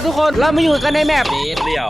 ครับทุกคนเรามาอยู่กันในแมป เดทเดียว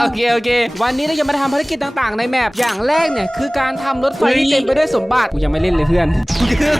โอเคโอเค วันนี้เราจะมาทำภารกิจต่างๆ ในแมปอย่างแรกเนี่ยคือการทำรถไฟที่เต็มไปด้วยสมบัติกูยังไม่เล่นเลยเพื่อน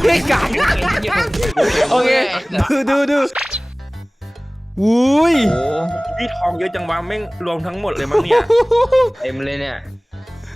ไม่กายโอเคดูดูดูอุ้ยโอ้พี่ทองเยอะจังวะแม่งรวมทั้งหมดเลยมั้งเนี่ย เต็มเลยเนี่ย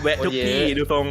แวะทุกที่โอ้เยอะดูทรง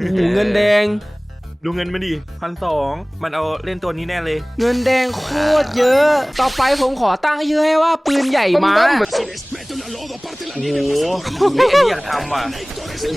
โอ้โหเงินแดง ดูเงินมาดิพันสองมันเอาเล่นตัวนี้แน่เลย เงินแดงโคตรเยอะ ต่อไปผมขอตั้งชื่อให้ว่าปืนใหญ่ม้าโอ้โหเฮ้ยอันนี้อยากทำว่ะ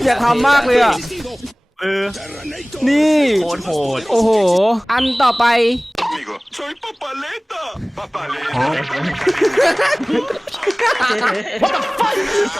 อยากทำมากเลยอะเออนี่ โคตรโหด โอ้โห อันต่อไป Amigo, soy Papaleta. Papaleta.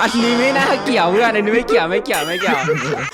อันนี้ไม่น่าเกี่ยวเพื่อนอันนี้ไม่เกี่ยวไม่เกี่ยวไม่เกี่ยว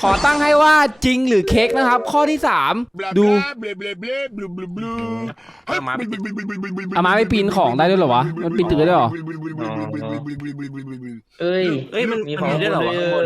ขอตั้งให้ว่าจริงหรือเค้กนะครับ ข้อที่3ดู bla bla bla bla bla bla. เอามาเอามาไม่ปีนของได้ด้วยเหรอวะ มันปีนตึกได้ด้วยเหรอ เอ้ย เอ้ยมันมีมีขขอองงด้วยเหรอวะข้างบน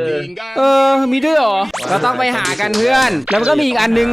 เออ มีด้วยเหรอ เราต้องไปหากันเพื่อน แล้วมันก็มีอีกอันนึง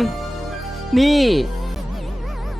นี่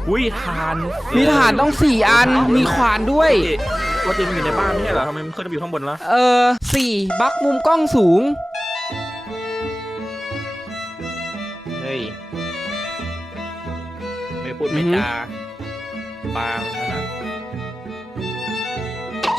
อุ้ยทานมีฐานต้องสี่อัน มีขวานด้วย ปกติมันอยู่ในบ้านไม่ใช่เหรอทำไมมันขึ้นไปอยู่ข้างบนละเออสี่บักมุมกล้องสูง เฮ้ย ไม่พูดไม่จาบางนะ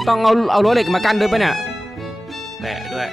ต้องเอาเอารั้วเหล็กมากั้นด้วยปะเนี่ยแปะด้วย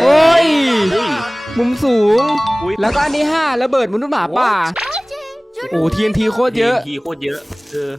โอ้ย มุมสูง อุ้ยแล้วก็อันที่ห้าระเบิดมนุษย์หมาป่า โอ้ทีนทีโคตรเยอะ ทีโคตรเยอะเออ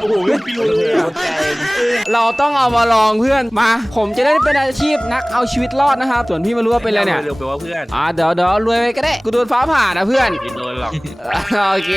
โอ้โหไม่ปิวเลยอะเราต้องเอามาลองเพื่อนมา ผมจะได้เป็นอาชีพนักเอาชีวิตรอดนะครับส่วนพี่ไม่รู้ว่าเป็นอะไรเนี่ย เร็วไปว่าเพื่อนอ่าเดี๋ยวเดี๋ยวรวยไปก็ได้ กูโดนฟ้าผ่านะเพื่อนกินโดนหรอกโอเค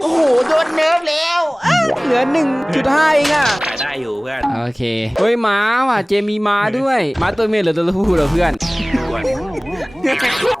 โอ้โหโดนเนิร์ฟแล้วอ้าวเหลือ1.5เองอะ ขายได้อยู่เพื่อนโอเค เฮ้ยม้าว่ะ เจมีม้าด้วย ม้าตัวเมียหรือตัวผู้เหรอเพื่อน ด่วน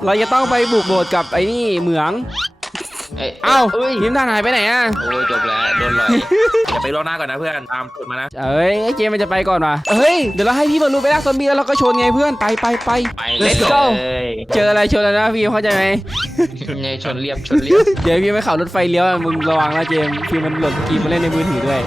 เราจะต้องไปบุกโบสถ์กับไอ้นี่เหมือง เอ้ยเอ้าเอ้ยยิ้มทานหายไปไหนอะโอ้ยจบแล้วโดนหลอยอย่าไปรอหน้าก่อนนะเพื่อนตามกดมานะเอ้ยไอ้เจมมันจะไปก่อนว่ะเฮ้ยเดี๋ยวเราให้พี่บอลลูนไปลากซอมบี้แล้วเราก็ชนไงเพื่อนไปไปไป ไป Let's เลย go เลยเจออะไรชนแล้วนะพี่เข้าใจไหมไงชนเรียบชนเรียบเดี๋ยวพี่ไม่ขับรถไฟเลี้ยวอะมึงระวังนะเจมส์ฟิล์มมันโหลดสกีมาเล่นในมือถือด้วย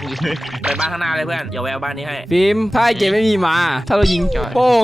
ไปบ้านข้างหน้าเลยเพื่อนอย่าแววบ้านนี้ให้ฟิล์มถ้าไอ้เจมส์ไม่มีมา ถ้าเรายิงโป้ง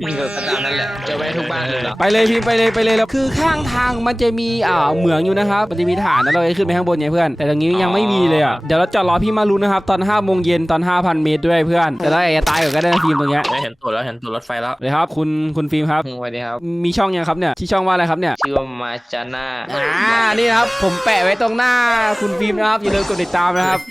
มีเกิดตามนั้นแหละจะไว้ทุกบ้านเลยเหรอไปเลยฟิล์มไปเลยไปเลยแล้วคือข้างทางมันจะมีอ่าเหมืองอยู่นะครับมันจะมีฐานแล้วเราจะขึ้นไปข้างบนไงเพื่อนแต่ตรงนี้ยังไม่มีเลยอะเดี๋ยวเราจอดรอพี่มารุนะครับตอน5โมงเย็นตอน 5,000 เมตรด้วยเพื่อนแต่เราอาจจะตายก่อนก็ได้นะฟิล์มตรงเนี้ยเฮ้ยเห็นตัวแล้วเห็นตัวรถไฟแล้วเลยครับคุณคุณฟิล์มครับ สวัสดีครับ มีช่องยังครับเนี่ยที่ช่องว่าอะไรครับเนี่ย ชื่อว่ามาจาน่าอ่า นี่นะครับ ผมแปะไว้ตรงหน้าคุณฟิล์มนะครับ อย่าลืมกดติดตามนะครับ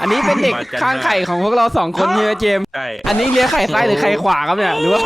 อันนี้เป็นเด็กข้างไข่ของพวกเราสองคนใช่ไหมเจมส์ใช่อันนี้เลี้ยงไข่ซ้ายหรือไข่ขวาครับเนี่ย หรือว่า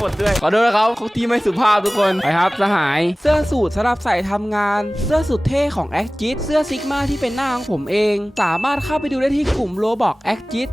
หมดด้วยขอโทษนะครับเขาตีไม่สุภาพทุกคนไปครับสหาย เสื้อสูทสำหรับใส่ทำงาน เสื้อสุดเท่ของแอคจิตเสื้อซิกมาที่เป็นหน้าของผมเอง สามารถเข้าไปดูได้ที่กลุ่มโลบอกแอคจิต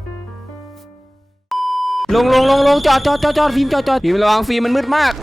ลงลงลงลงจอดจอดจอดจอดฟิล์มจอดจอดฟิล์มระวังฟิล์มมันมืดมาก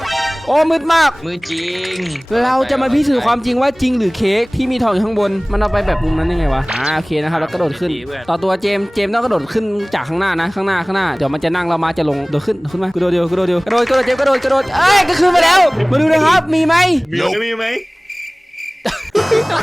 โอ้มืดมาก มือจริงเราจะมาพิสูจน์ความจริงว่าจริงหรือเค้กที่มีทองอยู่ข้างบน มันเอาไปแบบมุมนั้นยังไงวะ อ่าโอเคนะครับแล้วกระโดดขึ้น ต่อตัวเจมส์เจมส์ต้องกระโดดขึ้นจากข้างหน้านะ ข้างหน้าข้างหน้า เดี๋ยวมันจะนั่งเรามาจะลง โดดขึ้นขึ้นมากระโดดเดียวกระโดดเดียวกระโดดกระโดดเจมส์กระโดดกระโดด เอ้ยก็คือมาแล้ว มาดูนะครับ มีไหมมีไหม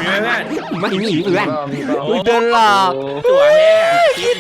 มีไหมมีไหมเพื่อนไม่มีเพื่อนก็มีก็อุ๊ยเดินหลอกตัวแท้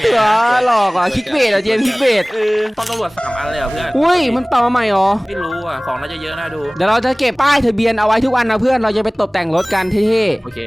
ตัวหลอกอะคิกเบสอะเจมส์คิกเบสเออต้องตำรวจสามอันเลยเหรอเพื่อนอุ้ยมันเป่ามาใหม่เหรอไม่รู้อะของน่าจะเยอะน่าดูเดี๋ยวเราจะเก็บป้ายทะเบียนเอาไว้ทุกอันนะเพื่อนเราจะไปตกแต่งรถกันเท่โอเค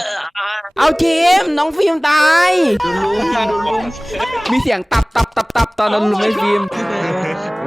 ๆเอาเจมส์น้องฟิล์มตายดูลุงดูลุงมีเสียงตับตับตับตับตอนนั้นลุงไม่ฟิล์ม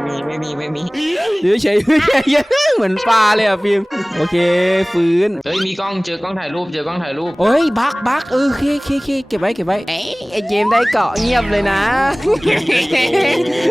มีไม่มีไม่มีเฉยเฉยๆเหมือนปลาเลยอะฟิล์มโอเคฟื้นเฮ้ยมีกล้องเจอกล้องถ่ายรูปเจอกล้องถ่ายรูปโอ้ยบักบักเออเคเคเคเก็บไว้เก็บไว้เอ้ยไอ้เจมส์ได้เกาะเงียบเลยนะ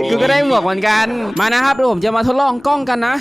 กูก็ได้หมวกเหมือนกันมานะครับเดี๋ยวผมจะมาทดลองกล้องกันนะ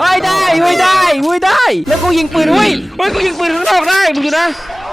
เฮ้ยได้เฮ้ยได้เฮ้ยได้ แล้วกูยิงปืนเฮ้ยเฮ้ยกูยิงปืนข้างนอกได้มึงดูนะ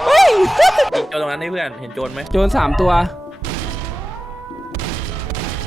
เฮ้ยโจรตรงนั้นให้เพื่อนเห็นโจรไหมโจรสามตัว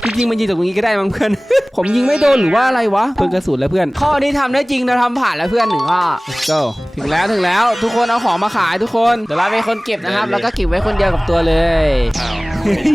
จริงๆมันยิงจากตรงนี้ก็ได้มั้งเพื่อน ผมยิงไม่โดนหรือว่าอะไรวะเพื่อนกระสุนแล้วเพื่อน ข้อนี้ทำได้จริงเราทำผ่านแล้วเพื่อนหนึ่งข้อ let's go ถึงแล้วถึงแล้ว ทุกคนเอาของมาขายทุกคน เดี๋ยวเราเป็นคนเก็บนะครับ แล้วก็เก็บไว้คนเดียวกับตัวเลย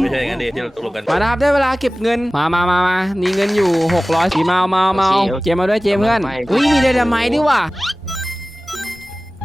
ไม่ใช่งั้นดิที่เราตกลงกันมานะครับได้เวลาเก็บเงินมามามามามีเงินอยู่ 600สีมาเอามาเอามาเอาเจมมาด้วยเจมเพื่อนอุ้ยมีไดนาไมต์ด้วยว่ะ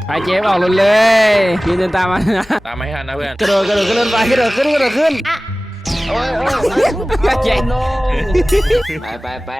ไปเจมออกรถเลยพี่เดินตามมานะตามมาให้ทันนะเพื่อนกระโดดกระโดดกระโดดไปกระโดดขึ้นกระโดดขึ้น โอ้ยโอ้ยเจ๊โน้ไปไปไป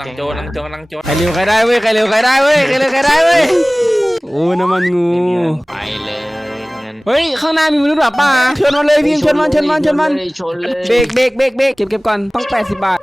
ลังโจรลังโจรลังโจรใครเร็วใครได้เว้ยใครเร็วใครได้เว้ยใครเร็วใครได้เว้ยโอ้น้ำมันงูไปเลยเฮ้ยข้างหน้ามีมนุษย์หมาป่าชนมันเลยพี่ชนมันชนมันชนมันชนเลยเบรกเบรกเบรกเบรกเก็บเก็บก่อนต้อง80บาท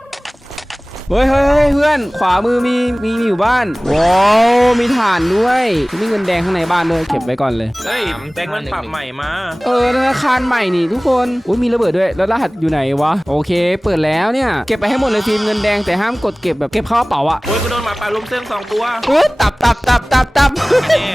เฮ้ยเฮ้ยเฮ้ยเพื่อนขวามือมีมีมีอยู่บ้านว้าวมีฐานด้วยมีเงินแดงข้างในบ้านด้วยเก็บไว้ก่อนเลย เฮ้ยแบงค์มันปรับใหม่มา เออธนาคารใหม่นี่ทุกคนอุ้ยมีระเบิดด้วยแล้วรหัสอยู่ไหนวะโอเค เปิดแล้วเนี่ยเก็บไปให้หมดเลยฟิล์มเงินแดงแต่ห้ามกดเก็บแบบเก็บเข้ากระเป๋าอะโอ้ยกูโดนหมาป่าลุมเส้นสองตัวเออตับตับตับตับตับแน่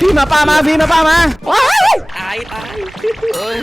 พี่หมาป่ามาพี่หมาป่ามาว้ายตายตายเอ้ย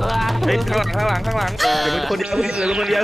เอ้ยว้าเฮ้ยข้างหลังข้างหลังข้างหลังเดี๋ยวเป็นคนเดียวเดี๋ยวเป็นคนเดียว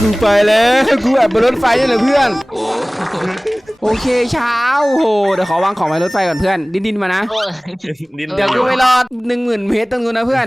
กูไปแล้วกูแอบบนรถไฟนี่เลยเพื่อน โอ้ โอเคเช้าโอ้โหเดี๋ยวขอวางของไว้รถไฟก่อนเพื่อนดินดินมานะ โอ้ย ดินเดี๋ยวกูไปรอหนึ่งหมื่นเมตรตรงนู้นนะเพื่อน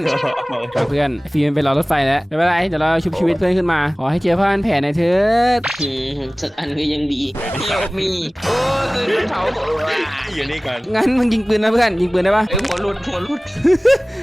เพื่อนฟิล์มไปรอรถไฟแล้วไม่เป็นไรเดี๋ยวเราชุบชีวิตเพื่อนขึ้นมา ขอให้เจอผ้าพันแผลหน่อยเถิดอืมสักอันก็ยังดีเฮียมี โอ้ยปืนมันเผาโอ้ยอยู่นี่ก่อนงั้นมึงยิงปืนนะเพื่อนยิงปืนได้ปะ เอ้ยหัวหลุดหัวหลุด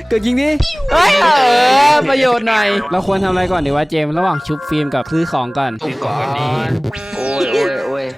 เกิดยิงดิเฮ้ยเออประโยชน์หน่อย เราควรทำอะไรก่อนดีวะเจมส์ระหว่างชุบฟิล์มกับซื้อของก่อนตุกก่อน โอ้ยโอ้ยโอ้ย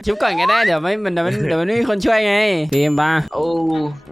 ชุบก่อนก็ได้เดี๋ยวไม่มันเดี๋ยวมันเดี๋ยวมันไม่มีคนช่วยไงฟิล์มมาโอ้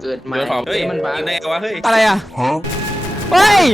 เกิดใหม่เดี๋ยวขอเฮ้ยมันบ้ายิงได้ไงวะเฮ้ยอะไรอะเฮ้ย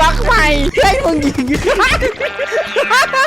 บักใหม่เฮ้ยมึงยิง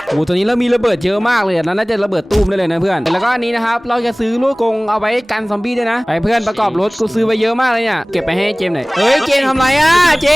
โอ้ตัวนี้เรามีระเบิดเยอะมากเลยอะนั่นน่าจะระเบิดตู้มได้เลยนะเพื่อน แล้วก็อันนี้นะครับ เราจะซื้อลูกกรงเอาไว้กันซอมบี้ด้วยนะ ไปเพื่อนประกอบรถกูซื้อไปเยอะมากเลยเนี่ย เก็บไปให้เจมส์หน่อย เฮ้ยเจมส์ทำไรอะ เจ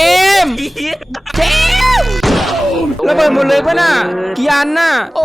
มส์เจมส์ ระเบิดหมดเลยป่ะน่ะกี่อันน่ะโอ้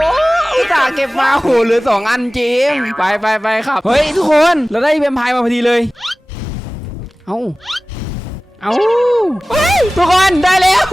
อุตส่าห์เก็บมาโหเหลือสองอันเจมส์ไปไปไปครับ เฮ้ยทุกคนเราได้แวมไพร์มาพอดีเลย เอ้าเอาเฮ้ยทุกคนได้แล้ว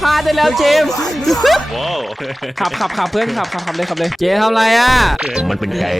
พาได้แล้วเจมส์ว้าวขับขับขับเพื่อนขับขับขับเลยขับเลย เจทำอะไรอะ มันเป็นไก่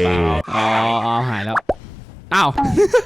อ๋ออ๋อหายแล้ว อ้าว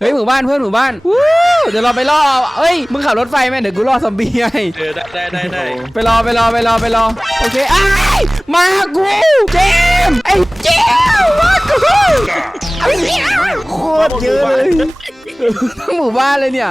เฮ้ยหมู่บ้านเพื่อนหมู่บ้านวู้เดี๋ยวเราไปล่อเอ้ยมึงขับรถไฟไหมเดี๋ยวกูล่อซอมบี้ให้เออได้ได้ได้ได้ไปรอไปรอไปรอไปรอโอเคอ้ายมากูเจมส์ไอ้เจมส์มากูไอ้เหี้ยโคตรเยอะเลยทั้งหมู่บ้านเลยเนี่ย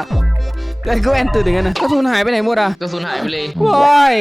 แล้วกูแอนตื่นอย่างนั้นนะกระสุนหายไปไหนหมดอะกระสุนหายไปเลยว้าย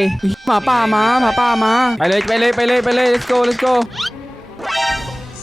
หมาป่ามาหมาป่ามาไปเลยไปเลยไปเลยไปเลย let's go let's go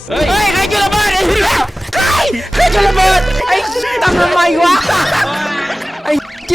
เฮ้ยเฮ้ยใครจุดระเบิดไอ้เหี้ยใครใค รจุดระเบิดไอ้ทำทำไมวะไอ้เจ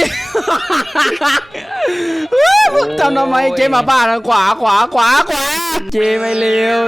มึงทำทำไมเจหมาป่าทางขวาขวาขวาขวาเจไม่เร็ว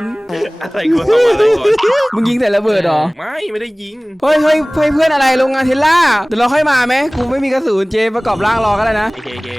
อะไรกูทำอะไรก่อนมึงยิงแต่ระเบิดเหรอไม่ไม่ได้ยิงเฮ้ยเฮ้ยเฮ้ยเพื่อนอะไรโรงงานเทสล่าเดี๋ยวเราค่อยมาไหมกูไม่มีกระสุนเจประกอบร่างรอก็ได้นะโอเคโอเค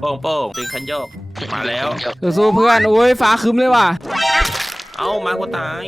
โป้งโป้งตึงคันโยกมาแล้วสู้ๆเพื่อนโอ้ยฟ้าครึ้มเลยว่ะเอ้ามากูตาย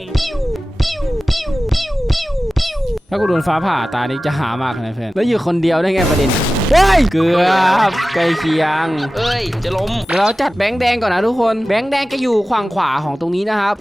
ถ้ากูโดนฟ้าผ่าตานี้จะหามากนะเพื่อนแล้วอยู่คนเดียวได้ไงประเด็นเฮ้ยเกือบใกล้เคียง เอ้ย จะล้มเดี๋ยวเราจัดแบงค์แดงก่อนนะทุกคน แบงค์แดงจะอยู่ฝั่งขวาของตรงนี้นะครับ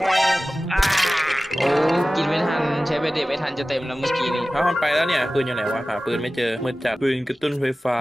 โอ้ กินไม่ทันใช้ไปเด็ดไม่ทันจะเต็มแล้วเมื่อกี้นี่ถ้ามันไปแล้วเนี่ยปืนอยู่ไหนวะหาปืนไม่เจอมือจับปืนกระตุ้นไฟฟ้า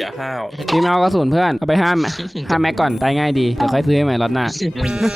อย่าห้าวพี่แมวกระสุนเพื่อนเอาไปห้ามห้ามแม็กก่อนตายง่ายดีเดี๋ยวค่อยซื้อให้ใหม่รอบหน้า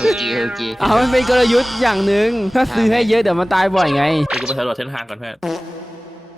โอเคโอเคเอามันเป็นกลยุทธ์อย่างหนึ่งถ้าซื้อให้เยอะเดี๋ยวมันตายบ่อยไงเดี๋ยวกูไปสำรวจเส้นทางก่อนเพื่อน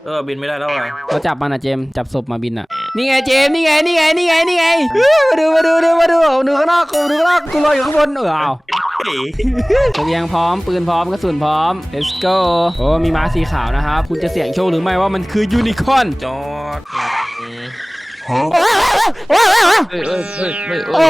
เออบินไม่ได้แล้วอะเราจับมันอะเจมส์จับศพมาบินอะนี่ไงเจมส์นี่ไงนี่ไงนี่ไงนี่ไงเฮ้ยมาดูมาดูดูมาดูดูข้างนอกกูดูข้างนอกกูรออยู่ข้างบนเออเอา เสบียงพร้อมปืนพร้อมกระสุนพร้อม let's go โอ้มีม้าสีขาวนะครับ คุณจะเสี่ยงโชคหรือไม่ว่ามันคือยูนิคอร์นจอดโอ้โอ้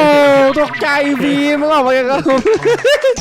ตกใจพีมึงออกมาจากกระสุน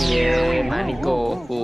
เย้มานิโกกู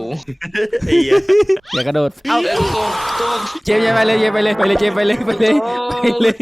อย่ากระโดด เอาเอ้ยโกโกเจมย่าไปเลยเจมไปเลยไปเลยเจมไปเลยไปเลยไปเลย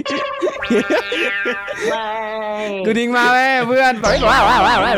กูดิ้งมาแม่เพื่อนไปว้าวว้าวว้าวว้าว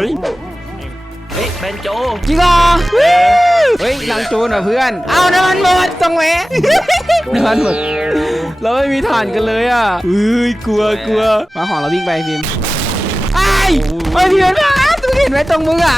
เฮ้ยแบนโจจริงเหรอเฮ้ยลังจูนเหรอเพื่อน เอาน้ำมันหมดตรงแหวะน้ำมันหมดเราไม่มีถ่านกันเลยอะเอ้ยกลัวกลัวมาของเราวิ่งไปฟิล์มไอ้ไอ้ยพี่เห็นไหมมึงเห็นไหมตรงมึงอะ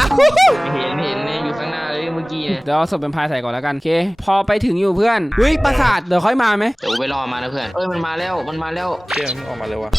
เห็นเห็นเนี่ยอยู่ข้างหน้าเลยเมื่อกี้เนี่ยเดี๋ยวเอาศพเป็นพายใส่ก่อนแล้วกันโอเค พอไปถึงอยู่เพื่อนเฮ้ยปราสาทเดี๋ยวค่อยมาไหมเดี๋ยวกูไปรอมานะเพื่อนเอ้ยมันมาแล้วมันมาแล้วเชี่ยมันออกมาเลยวะ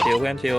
ชิลเพื่อนชิล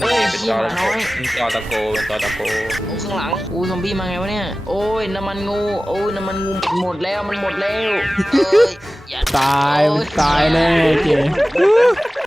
เฮ้ยเป็นขี้จอหมาตะโกน้อยเป็นจอตะโกเป็นจอตะโกโอ้ข้างหลังอู้ซอมบี้มาไงวะเนี่ย โอ้ยน้ำมันงู โอ้ยน้ำมันงูหมดแล้วมันหมดแล้วเอ้ยอย่ตายโอ้ตายแน่เก๋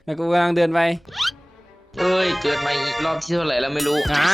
แล้วกูกำลังเดินไป เอ้ย เกิดมาอีกรอบที่เท่าไหร่แล้วไม่รู้ อ่า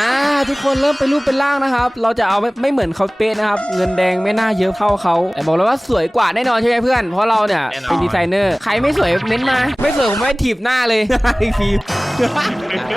ทุกคนเริ่มเป็นรูปเป็นร่างนะครับ เราจะเอาไม่ไม่เหมือนเขาเป๊ะนะครับ เงินแดงไม่น่าเยอะเท่าเขาแต่บอกเลยว่าสวยกว่าแน่นอนใช่ไหมเพื่อน เพราะเราเนี่ยเป็นดีไซเนอร์ ใครไม่สวยเม้นต์มา ไม่สวยผมไม่ถีบหน้าเลยไอ้ฟิล์ม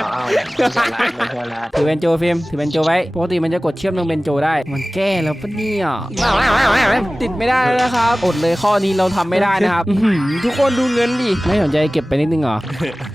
เอาเอาไม่ใช่ละไม่ใช่ละถือเป็นโจฟิล์มถือเป็นโจไว้ ปกติมันจะกดเชื่อมลงเป็นโจได้ มันแก้แล้วปะเนี่ยติดไม่ได้แล้วนะครับ อดเลยข้อนี้เราทำไม่ได้นะครับอื้อหือทุกคนดูเงินดิ ไม่สนใจเก็บไปนิดนึงเหรอ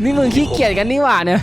นี่มึงขี้เกียจกันนี่หว่าเนี่ย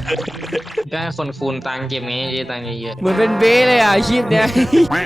ก็ให้คนคูณตังค์เก็บไงได้ตังค์เยอะเหมือนเป็นเบ้เลยอะอาชีพเนี้ย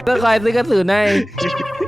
ต้องคอยซื้อกระสุนให้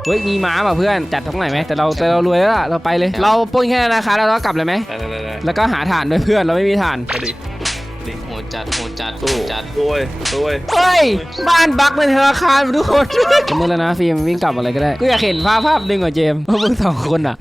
เฮ้ยมีม้าป่ะเพื่อนจัดตรงไหนไหมแต่เราแต่เรารวยแล้วล่ะเราไปเลย เราปล้นแค่ธนาคารแล้วเรากลับเลยไหมได้ได้ได้ได้แล้วก็หาฐานด้วยเพื่อนเราไม่มีฐานมาดิดิๆโหดจัดโหดจัดโหสู้ดจัดด้วยด้วยเฮ้ยบ้านบักในธนาคารทุกคนจะมือแล้วนะฟิล์มวิ่งกลับอะไรก็ได้ ก็อยากเห็นภาพภาพหนึ่งอะเจมส์ว่ามึงสองคนอะ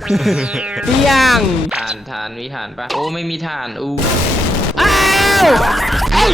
เปี้ยงฐานฐานมีฐานปะโอ้ไม่มีฐานอู้ อ้าวเอ้ย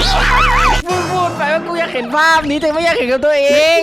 พูดพูดไปว่ากูอยากเห็นภาพนี้แต่ไม่อยากเห็นกับตัวเอง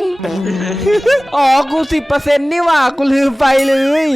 อ๋อ กูสิบเปอร์เซ็นต์นี่หว่า กูลืมไปเลย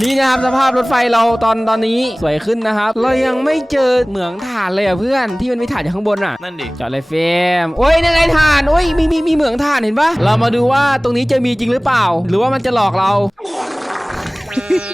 นี่นะครับสภาพรถไฟเราตอนตอนนี้สวยขึ้นนะครับ เรายังไม่เจอเหมืองถ่านเลยอะเพื่อนที่มันมีถ่านอยู่ข้างบนอะ นั่นดิ จอดเลยเฟรมโอ้ยนั่นไงถ่านโอ้ยมีมีมีเหมืองถ่านเห็นปะเรามาดูว่าตรงนี้จะมีจริงหรือเปล่า หรือว่ามันจะหลอกเรา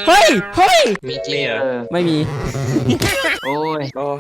เฮ้ย เฮ้ย มีจริงเออไม่มี โอ้ยโอ้ย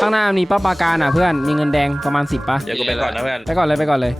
ข้างหน้ามีป้าปาการอะเพื่อน มีเงินแดงประมาณ 10ปะเดี๋ยวกูไปก่อนนะเพื่อนไปก่อนเลยไปก่อนเลย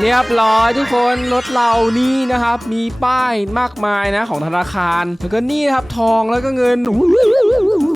เรียบร้อยทุกคนรถเรานี่นะครับ มีป้ายมากมายนะของธนาคาร แล้วก็นี่นะครับทองแล้วก็เงิน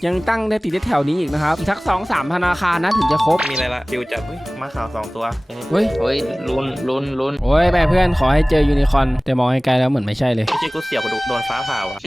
ยังตั้งได้ติดได้แถวนี้อีกนะครับอีกทักสองสามธนาคารนะถึงจะครบมีอะไรละคิวจัดเฮ้ยมาข่าวสองตัวเฮ้ยเฮ้ยลุ้นลุ้นลุ้นโอ้ยไปเพื่อนขอให้เจอยูนิคอร์นแต่มองไกลๆแล้วเหมือนไม่ใช่เลยไม่ใช่กูเสียบกระดูกโดนฟ้าผ่าว่ะ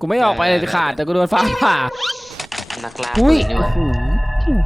กูไม่ออกไปเลยขาดแต่กูโดนฟ้าผ่านักล่าอุ้ยปืนนี่หว่าโอ้โห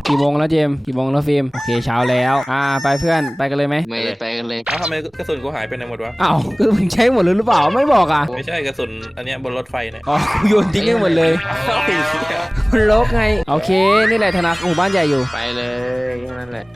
กี่โมงแล้วเจมส์กี่โมงแล้วฟิล์มโอเคเช้าแล้วอ่าไปเพื่อนไปกันเลยไหมไม่ได้ไปกันเลยเอ้าทำไมกระสุนกูหายไปไหนหมดวะ อ้าวคือมึงใช้หมดเลยหรือเปล่าไม่บอกอะไม่ใช่กระสุนอันเนี้ยบนรถไฟเนี่ยอ๋อกูโยนทิ้งให้หมดเลยเอ้าไอ้เหี้ยมันลกไงโอเค นี่แหละธนาคารหมู่บ้านใหญ่อยู่ ไปเลยแค่นั้นแหละ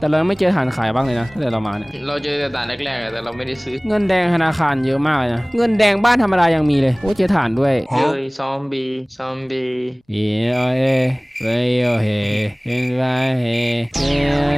แต่เราไม่เจอฐานขายบ้างเลยนะตั้งแต่เรามาเนี่ย เราเจอแต่ด่านแรกๆแต่เราไม่ได้ซื้อเงินแดงธนาคารเยอะมากเลยนะ เงินแดงบ้านธรรมดายังมีเลยโอ้เจอฐานด้วย เฮ้ยซอมบี้ซอมบี้เย้เฮ้เฮ้ยโอเฮเป็นไรเฮ้เฮ้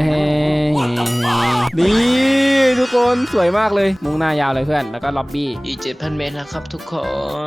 เฮ้ยเฮ้กคนสวยมากเลย มุงเฮ้ายาวเลยเฮ้ยอน แล้วก็ล็อบเฮ้อีเจ็ดพันเมตเฮ้ครับทุกค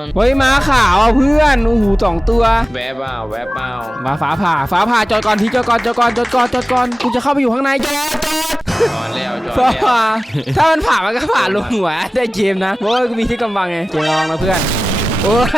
นเฮ้ยฮ้าขาวอะเฮ้ยอนโอ้ฮ้สองตัว แวบเปล่าแวบเฮ้ยามาฟ้าผ่เฮ้าผ่าจอดก่เฮ้ยจอดก่อนจเฮ้ยอนจอดก่อเฮ้ดก่อนกูจะเฮ้าไปอยู่ข้างในจอดจอดจอดแล้วจอดฟ้าแล้วผ่าถ้ามันผ่ามันก็ผ่าลงหัวได้เจมส์นะเพราะว่ากูมีที่กำบังไงเจมส์ลองนะเพื่อนโอ้ย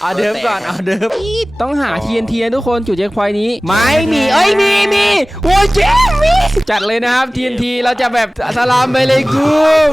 เอาเดิมก่อนเอาเดิมอี๊ดต้องหาเทียนเทียนทุกคนจุดเช็คพอยต์นี้ ไม่มีเอ้ยมีมีโอ้ยเจมส์มีจัดเลยนะครับทีนทีเราจะแบบสลามไปเลยกุม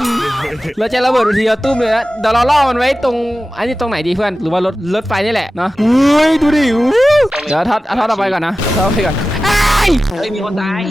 เราจะระเบิดทีเดียวตุ้มเลยนะเดี๋ยวเราล่อมันไว้ตรงอันนี้ตรงไหนดีเพื่อนหรือว่ารถรถไฟนี่แหละเนาะอุ้ยดูดิอู้เดี๋ยวเอาทอดเอาทอดเอาไปก่อนนะทอดเอาไปก่อนอ้ายเฮ้ยมีคนตาย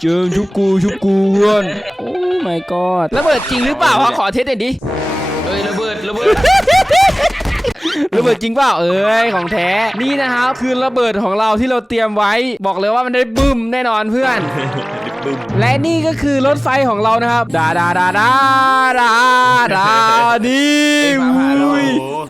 เจิงชุบกูชุบกูเพื่อนโอ้ my god ระเบิดจริงหรือเปล่าวะขอเทสหน่อยดิเฮ้ยระเบิดระเบิดระเบิดจริงเปล่าเอ้ยของแท้นี่นะครับคือระเบิดของเราที่เราเตรียมไว้ บอกเลยว่ามันได้บึ้มแน่นอนเพื่อน บึมและนี่ก็คือรถไฟของเรานะครับดาดาดาดาดาดานี่อุ้ย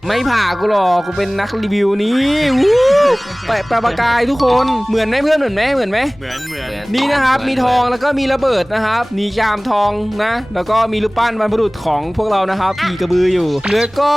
ไม่ผ่ากูหรอกกูเป็นนักรีวิวนี่วู้ไปไปประกายทุกคนเหมือนไหมเพื่อนเหมือนไหมเหมือนไหมเหมือนเหมือนนี่นะครับมีทองแล้วก็มีระเบิดนะครับมีจามทองนะ แล้วก็มีรูปปั้นบรรพบุรุษของพวกเรานะครับขี่กระบืออยู่แล้วก็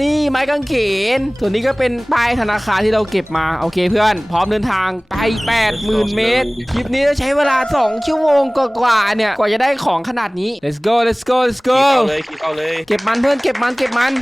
นี่ไม้กางเขนส่วนนี้ก็เป็นป้ายธนาคารที่เราเก็บมาโอเคเพื่อน พร้อมเดินทางไป 8 0,000 เมตรคลิปนี้จะใช้เวลา 2 ชั่วโมงกว่าๆเนี่ย กว่าจะได้ของขนาดนี้ let's go let's go let's คิ go ดเอาเลยคิดเอาเลย เก็บมันเพื่อนเก็บมันเก็บมัน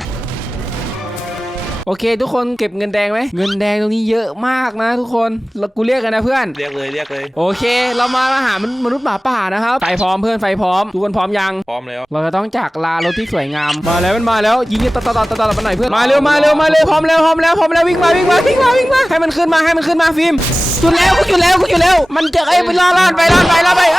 โอเค ทุกคนเก็บเงินแดงไหมเงินแดงตรงนี้เยอะมากนะ ทุกคนแล้วกูเรียกกันนะเพื่อน เรียกเลยเรียกเลย โอเค เรามาหามมนุษย์หมาป่านะครับไฟพร้อมเพื่อนไฟพร้อม ทุกคนพร้อมยัง พร้อมแล้ว เราจะต้องจากลารถที่สวยงามมาแล้วมันมาแล้วยิงกันต่อต่อต่อต่อต่อไปหน่อยเพื่อนมาเร็วมาเร็วมาเร็วพร้อมแล้วพร้อมแล้วพร้อมแล้ววิ่งมาวิ่งมาวิ่งมาวิ่งมาให้มันขึ้นมาให้มันขึ้นมาฟิล์มจุดแล้วกูจุดแล้วกูจุดแล้วมันจะไอ้ยไปล่อล่อดไปล่อดไปล่อดไป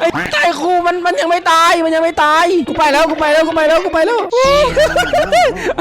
ไอ้ไอ้ครูมันมันยังไม่ตายมันยังไม่ตายกูไปแล้วกูไปแล้วกูไปแล้วกูไปแล้ว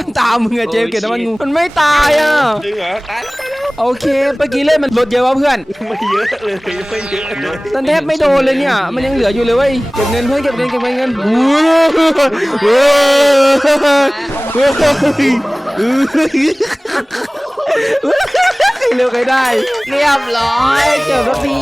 มันตามมึงอะเจมส์เก็บน้ำมันงูมันไม่ตายอะจริงเหรอตายแล้วไปแล้วโอเคเมื่อกี้เล่นมันลดเยอะวะเพื่อนไม่เยอะเลยไม่เยอะเลยตอนแทบไม่โดนเลยเนี่ย มันยังเหลืออยู่เลยเว้ยเก็บเงินเพื่อนเก็บเงินเก็บเงินโอ้โหใครเร็วใครได้ เรียบร้อยเจอสักที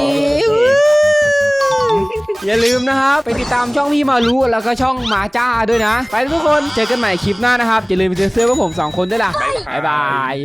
อย่าลืมนะครับ ไปติดตามช่องพี่มารู้แล้วก็ช่องมาจ้าด้วยนะ ไปทุกคนเจอกันใหม่คลิปหน้านะครับอย่าลืมไปเจอเสื้อพวกผมสองคนด้วยล่ะบ๊ายบาย